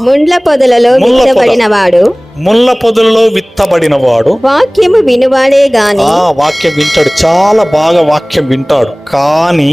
ముండ్ల పొదలలో ముళ్ళ పొద. విత్తబడిన వాడు ముళ్ళ పొదలలో విత్తబడిన వాడు వాక్యము వినువాడే గాని ఆ వాక్యం వింటాడు. చాలా బాగా వాక్యం వింటాడు. కానీ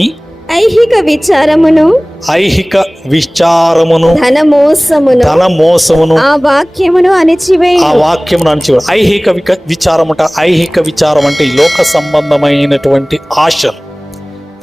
ఐహిక విచారమును ఐహిక విచారమును ధనమోసమును ధన మోసమును ఆ వాక్యమును ఆ అణిచివేయు వాక్యం నుంచి ఐహిక విక విచారం అంటే ఐహిక విచారం అంటే ఈ లోక సంబంధమైనటువంటి ఆశలు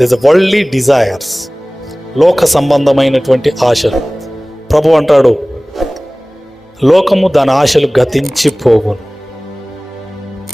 దిస్ వరల్డ్లీ డిజైర్స్ లోక సంబంధమైనటువంటి ఆశలు ప్రభు అంటాడు లోకము దాని ఆశలు గతించిపోవును.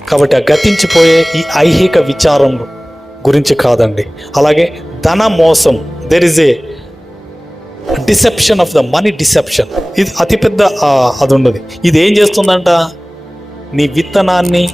కాబట్టి ఆ గతించిపోయే ఈ ఐహిక విచారం గురించి కాదండి. అలాగే ధన మోసం there is a deception of the money deception ఇది అతిపెద్ద అది ఉన్నది ఇది ఏం చేస్తుందంట? నీ విత్తనాన్ని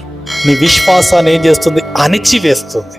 నీ విశ్వాసాన్ని ఏం చేస్తుంది? అణిచివేస్తుంది.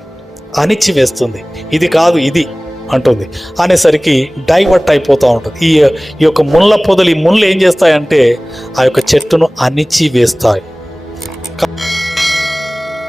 అణిచివేస్తుంది. ఇది కాదు ఇది. అంటుంది. అనేసరికి డైవర్ట్ అయిపోతూ ఉంటుంది. ఈ ఈ యొక్క ముళ్ళ పొదలు ఈ ముళ్ళు ఏం చేస్తాయంటే ఆ యొక్క చెట్టును అణిచివేస్తాయి.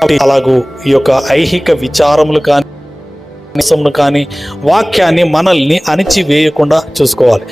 వేస్తాయి అలాగూ ఈ యొక్క ఐహిక విచారములు కానీ కానీ వాక్యాన్ని మనల్ని అణిచివేయకుండా చూసుకోవాలి.